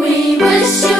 We wish you